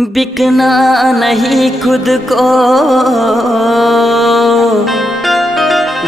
बिकना नहीं खुद को।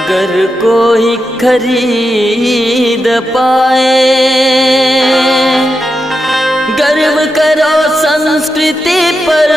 गर कोई खरीद पाए। गर्व करो संस्कृति पर।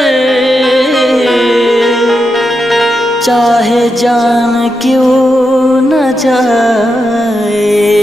चाहे जान क्यों न जाए।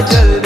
रात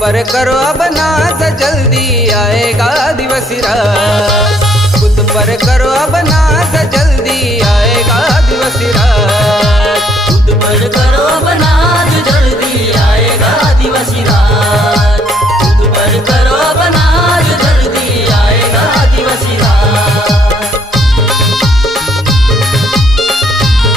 पर करो, अब नाच जल्दी आएगा दिवस खुद पर करो, अब नाच जल्दी आएगा दिवस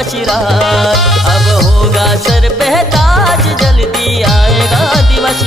आएगा दिवस रात अब होगा सर पे ताज जल्दी आएगा दिवस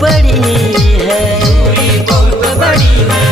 बड़ी है। दूरी बहुत बड़ी है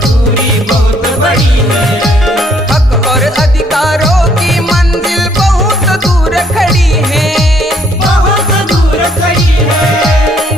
दूरी बहुत बड़ी है हक और अधिकारों की मंजिल बहुत दूर खड़ी है। बहुत दूर खड़ी है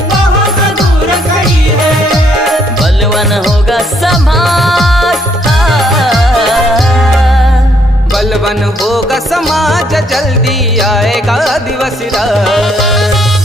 बहुत दूर खड़ी है। बलवन होगा समाज बलवन होगा समाज जल्दी आएगा दिवस रात।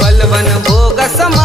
बलवन होगा समाज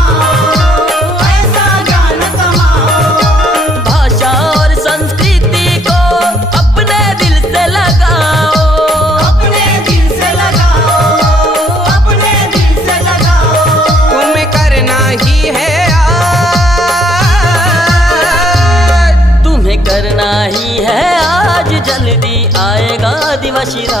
शिरा।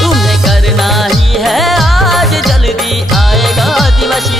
तुम्हें करना ही है आज जल्दी आएगा दिवस